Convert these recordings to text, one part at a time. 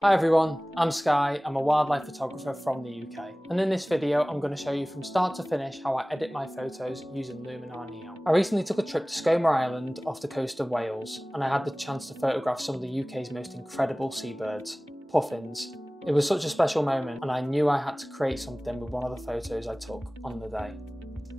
Hi everyone, I'm Skye, I'm a wildlife photographer from the UK and in this video I'm going to show you from start to finish how I edit my photos using Luminar Neo. I recently took a trip to Skomer Island off the coast of Wales and I had the chance to photograph some of the UK's most incredible seabirds, puffins. It was such a special moment and I knew I had to create something with one of the photos I took on the day.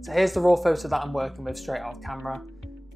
So here's the raw photo that I'm working with straight off camera.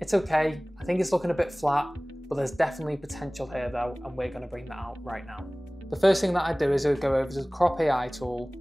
It's okay, I think it's looking a bit flat but there's definitely potential here though, and we're gonna bring that out right now. The first thing that I do is I go over to the Crop AI tool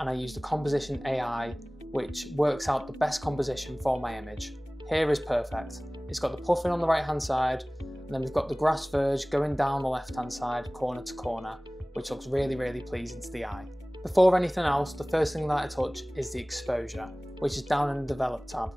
and I use the Composition AI, which works out the best composition for my image. Here is perfect. It's got the puffin on the right hand side, and then we've got the grass verge going down the left hand side, corner to corner, which looks really, really pleasing to the eye. Before anything else, the first thing that I touch is the exposure, which is down in the develop tab.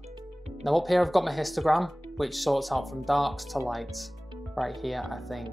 Now up here I've got my histogram, which sorts out from darks to lights right here, I think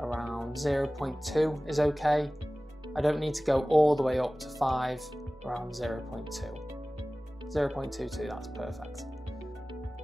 around 0.2 is okay. I don't need to go all the way up to 5, around 0.2. 0.22, that's perfect.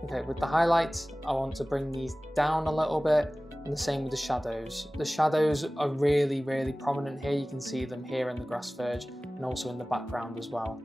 Okay, with the highlights, I want to bring these down a little bit, and the same with the shadows. The shadows are really, really prominent here. You can see them here in the grass verge, and also in the background as well.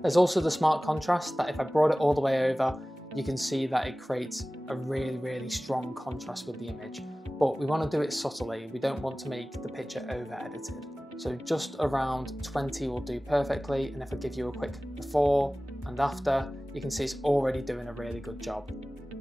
There's also the smart contrast that if I brought it all the way over, you can see that it creates a really, really strong contrast with the image. But we want to do it subtly. We don't want to make the picture over edited. So just around 20 will do perfectly. And if I give you a quick before and after, you can see it's already doing a really good job.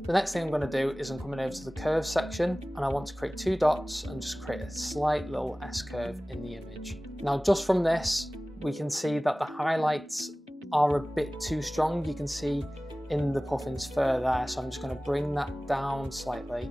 The next thing I'm going to do is I'm coming over to the curve section and I want to create two dots and just create a slight little S curve in the image. Now just from this, we can see that the highlights are a bit too strong. You can see in the puffin's fur there. So I'm just going to bring that down slightly.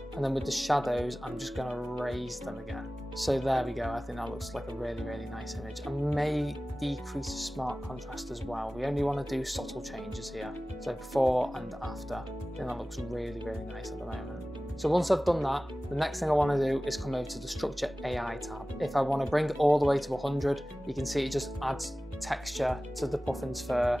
And then with the shadows, I'm just going to raise them again. So there we go. I think that looks like a really, really nice image. I may decrease the smart contrast as well. We only want to do subtle changes here. So before and after. I think that looks really, really nice at the moment. So once I've done that, the next thing I want to do is come over to the Structure AI tab. If I want to bring it all the way to 100, you can see it just adds texture to the puffin's fur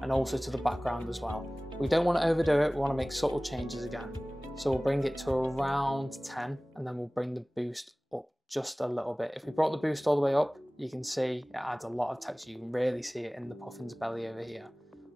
and also to the background as well. We don't want to overdo it, we want to make subtle changes again. So we'll bring it to around 10 and then we'll bring the boost up just a little bit. If we brought the boost all the way up, you can see it adds a lot of texture. You can really see it in the puffin's belly over here.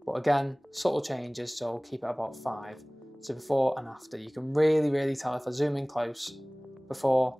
But again, subtle changes, so we'll keep it about five. So before and after, you can really, really tell if I zoom in close, before,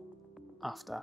after.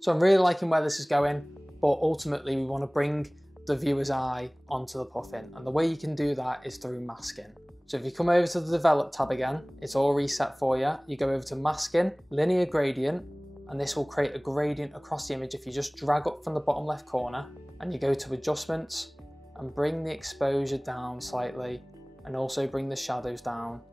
So I'm really liking where this is going, but ultimately we want to bring the viewer's eye onto the puffin. And the way you can do that is through masking. So if you come over to the develop tab again, it's all reset for you. You go over to masking, linear gradient, and this will create a gradient across the image if you just drag up from the bottom left corner and you go to adjustments and bring the exposure down slightly and also bring the shadows down.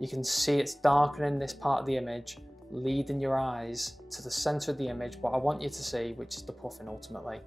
You can see it's darkening this part of the image, leading your eyes to the center of the image, what I want you to see, which is the puffin ultimately.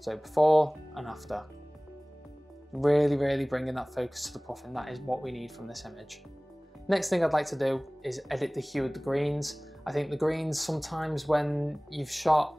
So before and after. Really, really bringing that focus to the puffin. That is what we need from this image. Next thing I'd like to do is edit the hue of the greens. I think the greens, sometimes when you've shot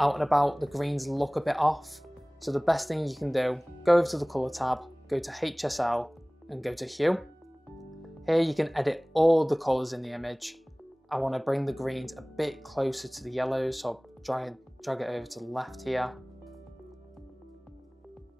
out and about, the greens look a bit off. So the best thing you can do, go over to the color tab, go to HSL and go to hue. Here you can edit all the colors in the image. I want to bring the greens a bit closer to the yellows, so I'll drag, drag it over to the left here.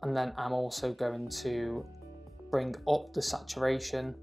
And then I'm also going to bring up the saturation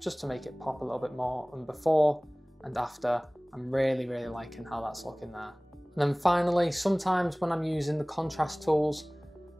just to make it pop a little bit more and before and after. I'm really really liking how that's looking there. And then finally sometimes when I'm using the contrast tools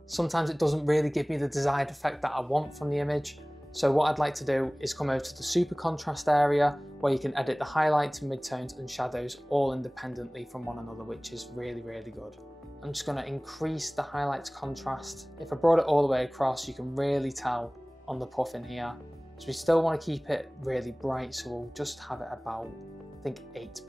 sometimes it doesn't really give me the desired effect that I want from the image so what I'd like to do is come over to the super contrast area where you can edit the highlights, midtones and shadows all independently from one another, which is really, really good. I'm just gonna increase the highlights contrast. If I brought it all the way across, you can really tell on the puffin here. So we still wanna keep it really bright, so we'll just have it about, I think eight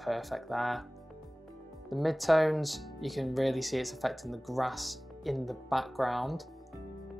perfect there. The midtones, you can really see it's affecting the grass in the background.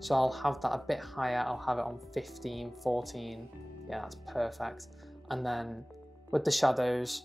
So I'll have that a bit higher. I'll have it on 15, 14. Yeah, that's perfect. And then with the shadows,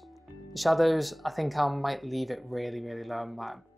the shadows, I think I might leave it really, really low,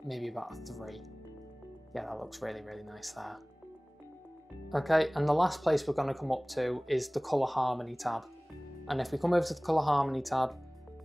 maybe about three. Yeah, that looks really, really nice there. Okay, and the last place we're gonna come up to is the color harmony tab. And if we come over to the color harmony tab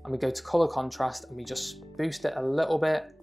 and we go to color contrast and we just boost it a little bit,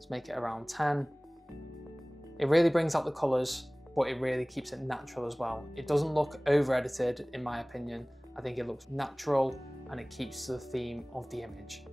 Let's make it around 10. It really brings out the colours, but it really keeps it natural as well. It doesn't look over edited in my opinion. I think it looks natural and it keeps the theme of the image.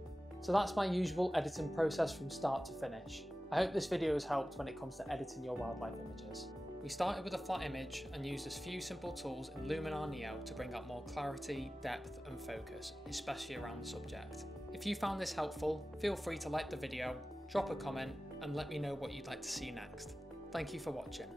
So that's my usual editing process from start to finish. I hope this video has helped when it comes to editing your wildlife images. We started with a flat image and used a few simple tools in Luminar Neo to bring out more clarity, depth and focus, especially around the subject. If you found this helpful, feel free to like the video, drop a comment and let me know what you'd like to see next. Thank you for watching.